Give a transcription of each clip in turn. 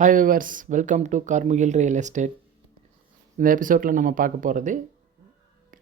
Hi viewers welcome to Karmugil real estate இந்த எபிசோடில் நம்ம பார்க்க போகிறது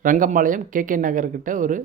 ரங்கம்பாளையம் கேகே நகர்கிட்ட ஒரு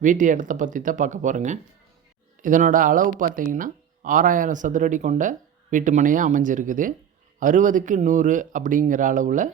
வீட்டு இடத்த பற்றி தான் பார்க்க போகிறோங்க இதனோட அளவு பார்த்தீங்கன்னா ஆறாயிரம் சதுரடி கொண்ட வீட்டு மனையாக அமைஞ்சிருக்குது. அறுபதுக்கு நூறு அப்படிங்கிற அளவில்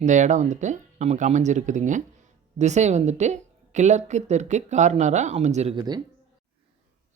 இந்த இடம் வந்துட்டு நமக்கு அமைஞ்சிருக்குதுங்க. திசை வந்துட்டு கிழக்கு தெற்கு கார்னராக அமைஞ்சிருக்குது.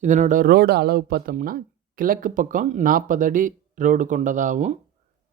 இதனோட ரோடு அளவு பார்த்தோம்னா கிழக்கு பக்கம் நாற்பது அடி ரோடு கொண்டதாகவும்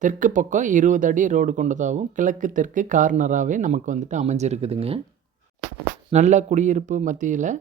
தெற்கு பக்கம் இருபது அடி ரோடு கொண்டதாகவும் கிழக்கு தெற்கு கார்னராகவே நமக்கு வந்துட்டு அமைஞ்சிருக்குதுங்க. நல்ல குடியிருப்பு மத்தியில்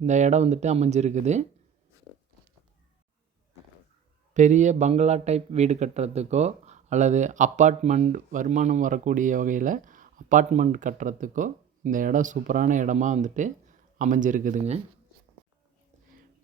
இந்த இடம் வந்துட்டு அமைஞ்சிருக்குது. பெரிய பங்களா டைப் வீடு கட்டுறதுக்கோ அல்லது அப்பார்ட்மெண்ட் வருமானம் வரக்கூடிய வகையில் அப்பார்ட்மெண்ட் கட்டுறதுக்கோ இந்த இடம் சூப்பரான இடமா வந்துட்டு அமைஞ்சிருக்குதுங்க.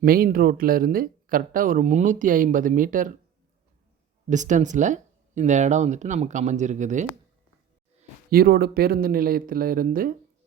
மெயின் ரோட்டில் இருந்து கரெக்டாக ஒரு முந்நூற்றி ஐம்பது மீட்டர் டிஸ்டன்ஸில் இந்த இடம் வந்துட்டு நமக்கு அமைஞ்சிருக்குது. ஈரோடு பேருந்து நிலையத்தில் இருந்து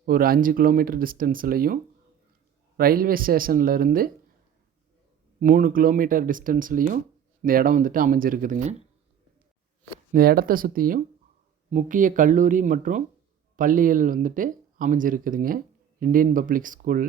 ஒரு அஞ்சு கிலோமீட்டர் டிஸ்டன்ஸ்லையும் ரயில்வே ஸ்டேஷன்லேருந்து மூணு கிலோமீட்டர் டிஸ்டன்ஸ்லேயும் இந்த இடம் வந்துட்டு அமைஞ்சிருக்குதுங்க. இந்த இடத்த சுற்றியும் முக்கிய கல்லூரி மற்றும் பள்ளிகள் வந்துட்டு அமைஞ்சிருக்குதுங்க. Indian public school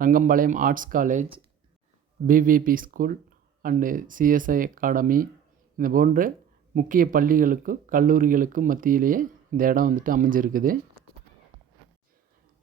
Rangampalayam arts college PVP school and CSI academy இந்த போன்ற முக்கிய பள்ளிகளுக்கும் கல்லூரிகளுக்கும் மத்தியிலேயே இந்த இடம் வந்துட்டு அமைஞ்சிருக்குது.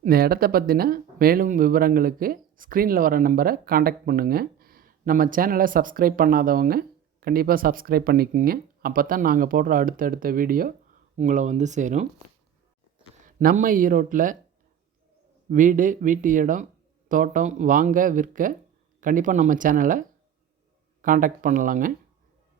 இந்த இடத்த பற்றின மேலும் விவரங்களுக்கு ஸ்க்ரீனில் வர நம்பரை காண்டாக்ட் பண்ணுங்கள் நம்ம சேனலை சப்ஸ்கிரைப் பண்ணாதவங்க கண்டிப்பாக சப்ஸ்கிரைப் பண்ணிக்கோங்க. அப்போ தான் நாங்கள் போடுற அடுத்தடுத்த வீடியோ உங்களை வந்து சேரும். நம்ம ஈரோட்டில் வீடு வீட்டு இடம் தோட்டம் வாங்க விற்க கண்டிப்பாக நம்ம சேனலை காண்டாக்ட் பண்ணலாங்க.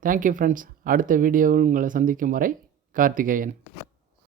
தேங்க்யூ ஃப்ரெண்ட்ஸ் அடுத்த வீடியோவில் உங்களை சந்திக்கும் வரை கார்த்திகேயன்.